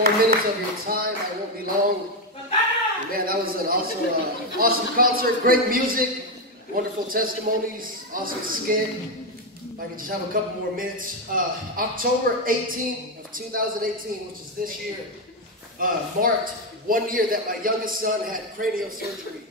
more minutes of your time. I won't be long. Man, that was an awesome, uh, awesome concert. Great music, wonderful testimonies, awesome skit. If I could just have a couple more minutes. Uh, October 18th of 2018, which is this year, uh, marked one year that my youngest son had cranial surgery.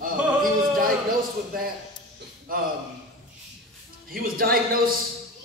Um, he was diagnosed with that. Um, he was diagnosed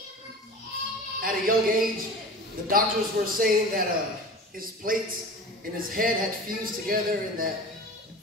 at a young age. The doctors were saying that uh, his plates and his head had fused together and that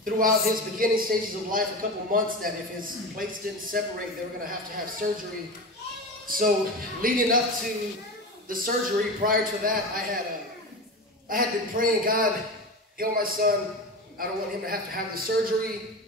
throughout his beginning stages of life, a couple months, that if his plates didn't separate, they were going to have to have surgery. So leading up to the surgery, prior to that, I had uh, I had been praying, God, heal my son. I don't want him to have to have the surgery.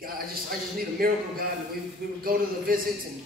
God, I just I just need a miracle, God. We, we would go to the visits and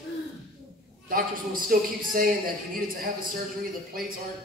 doctors would still keep saying that he needed to have the surgery. The plates aren't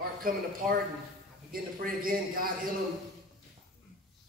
aren't coming apart. And I begin to pray again, God heal him.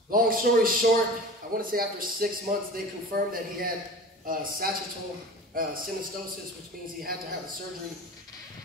Long story short, I want to say after six months, they confirmed that he had uh, sagittal uh, synostosis, which means he had to have the surgery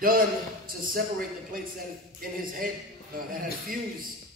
done to separate the plates that in his head uh, that had fused.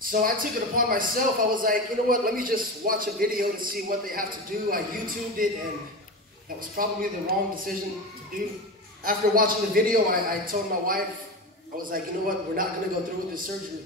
So I took it upon myself. I was like, you know what? Let me just watch a video to see what they have to do. I YouTubed it, and that was probably the wrong decision to do. After watching the video, I, I told my wife, I was like, you know what? We're not going to go through with this surgery.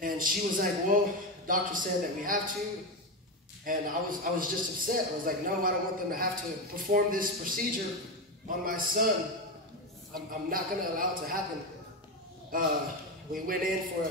And she was like, well, doctor said that we have to. And I was, I was just upset. I was like, no, I don't want them to have to perform this procedure on my son. I'm, I'm not going to allow it to happen. Uh, we went in for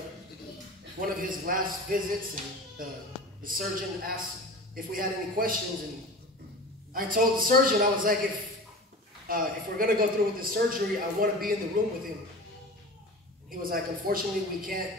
one of his last visits, and the, the surgeon asked if we had any questions. And I told the surgeon, I was like, if, uh, if we're going to go through with the surgery, I want to be in the room with him. He was like, unfortunately, we can't,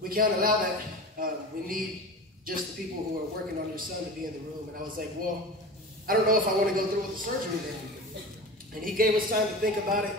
we can't allow that. Uh, we need just the people who are working on your son to be in the room. And I was like, well, I don't know if I want to go through with the surgery then. And he gave us time to think about it.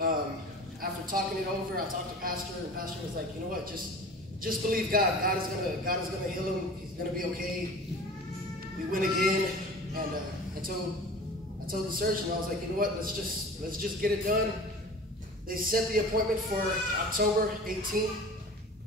Um, after talking it over, I talked to Pastor, and Pastor was like, you know what, just just believe God. God is gonna God is gonna heal him. He's gonna be okay. We went again, and uh, I told I told the surgeon, I was like, you know what, let's just let's just get it done. They set the appointment for October 18th.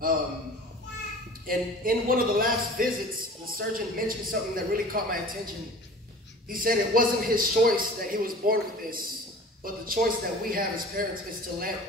Um, and in one of the last visits, the surgeon mentioned something that really caught my attention. He said it wasn't his choice that he was born with this, but the choice that we have as parents is to let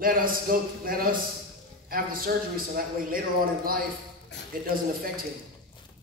let us go, let us have the surgery so that way later on in life it doesn't affect him.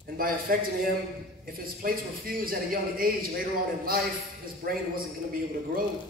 And by affecting him, if his plates were fused at a young age, later on in life, his brain wasn't going to be able to grow.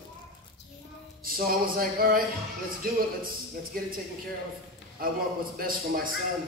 So I was like, all right, let's do it. Let's let's get it taken care of. I want what's best for my son.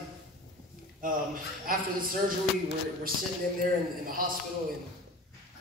Um, after the surgery, we're, we're sitting in there in, in, the hospital, and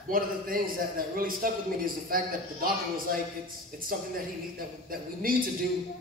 one of the things that, that really stuck with me is the fact that the doctor was like, it's it's something that he that, that we need to do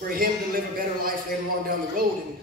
for him to live a better life later on down the road. And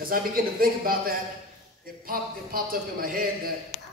as I begin to think about that, it popped it popped up in my head that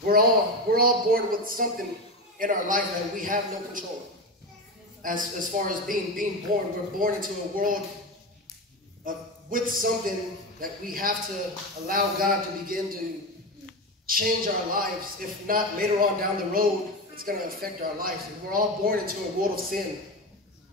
we're all we're all born with something in our life that we have no control. As as far as being being born, we're born into a world of, with something that we have to allow God to begin to change our lives. If not later on down the road, it's going to affect our lives. And we're all born into a world of sin.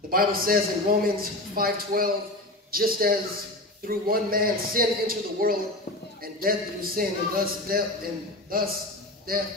The Bible says in Romans 5:12, just as through one man sin entered the world, and death through sin, and thus death and thus death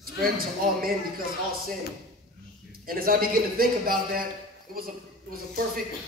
spread to all men because all sin. And as I begin to think about that, it was a it was a perfect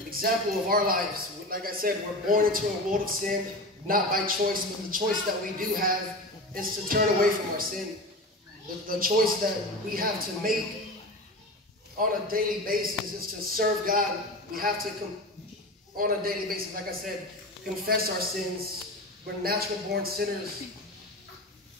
example of our lives. Like I said, we're born into a world of sin, not by choice, but the choice that we do have is to turn away from our sin. The, the choice that we have to make on a daily basis is to serve God. We have to, on a daily basis, like I said, confess our sins. We're natural born sinners.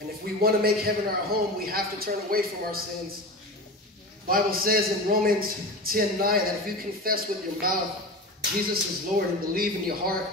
And if we want to make heaven our home, we have to turn away from our sins. Bible says in Romans 10 9 that if you confess with your mouth Jesus is Lord and believe in your heart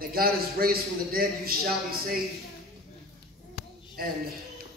that God is raised from the dead, you shall be saved. And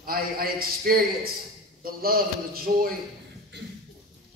I, I experienced the love and the joy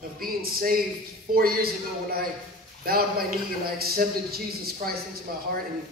of being saved four years ago when I bowed my knee and I accepted Jesus Christ into my heart. And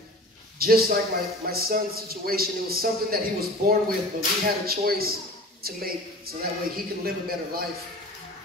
just like my, my son's situation, it was something that he was born with, but we had a choice to make so that way he can live a better life.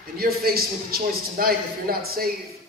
And you're faced with the choice tonight if you're not saved.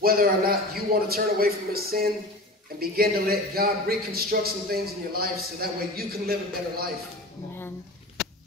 whether or not you want to turn away from your sin and begin to let God reconstruct some things in your life so that way you can live a better life. Amen.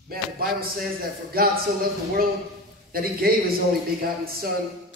Man, the Bible says that for God so loved the world that he gave his only begotten Son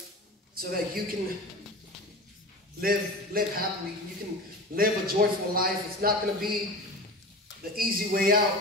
so that you can live, live happily. You can live a joyful life. It's not going to be the easy way out.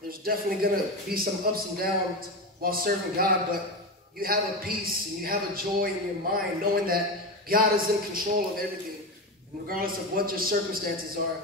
There's definitely going to be some ups and downs while serving God, but you have a peace and you have a joy in your mind knowing that God is in control of everything. And regardless of what your circumstances are,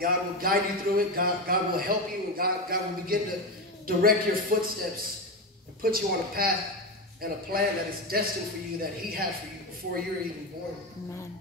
God will guide you through it. God, God will help you, and God, God will begin to direct your footsteps and put you on a path and a plan that is destined for you that He had for you before you were even born. Amen.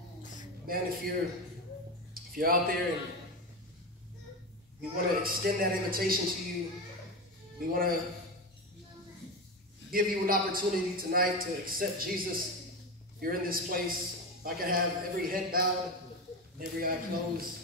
Man, if you're if you're out there and we want to extend that invitation to you, we want to give you an opportunity tonight to accept Jesus. You're in this place, if I can have every head bowed, and every eye closed.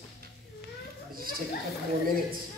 Let's just take a couple more minutes.